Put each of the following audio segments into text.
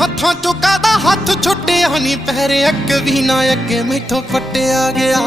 ਹੱਥਾਂ ਚੋਂ ਕਾਦਾ ਹੱਥ ਛੁੱਟਿਆ ਨਹੀਂ ਪੈਰੇ ਅੱਕ ਵੀ ਨਾ ਅੱਗੇ ਮੈਥੋਂ ਫੱਟਿਆ ਗਿਆ।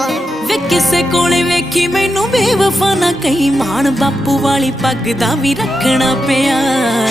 ਵੇ ਕਿਸੇ ਕੋਲੇ ਵੇਖੀ ਮੈਨੂੰ ਬੇਵਫਾ ਨਾ ਕਹੀਂ ਮਾਣ ਬਾਪੂ ਵਾਲੀ ਪੱਗ ਦਾ ਵੀ ਰੱਖਣਾ ਪਿਆ।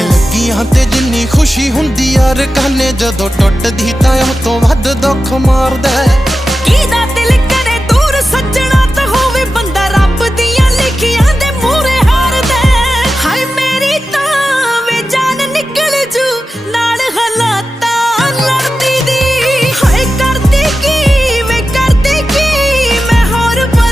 ਲੱਗੀਆਂ ਤੇ ਜਿੰਨੀ ਖੁਸ਼ੀ ਹੁੰਦੀ ਯਾਰ ਕਾਨੇ ਜਦੋਂ ਟੁੱਟਦੀ ਤਾਂ ਉਹ ਤੋਂ ਵੱਧ ਦੁੱਖ ਮਾਰਦਾ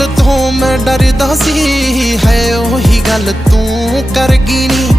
ਗੱਲ ਤੋਂ, ਮੈਂ ਡਰਦਾ ਸੀ। ਹੈ ਉਹੀ ਗੱਲ ਤੂੰ ਕਰ ਗਈ ਨੀ।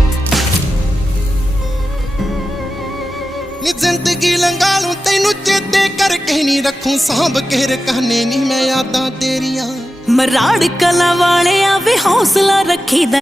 ਨੀ ਜ਼ਿੰਦਗੀ ਲੰਘਾ ਲੂੰ, ਤੈਨੂੰ ਚੇਤੇ ਕਰਕੇ ਨਹੀਂ ਰੱਖੂੰ, ਸਾਂਭ ਕੇ ਰਕਾਨੇ ਨਹੀਂ ਮੈਂ ਯਾਦਾਂ ਤੇਰੀਆਂ। ਮਰਾੜ ਕਲਾ ਵਾਲਿਆਂ ਵੀ ਹੌਸਲਾ ਰੱਖੀਦਾ।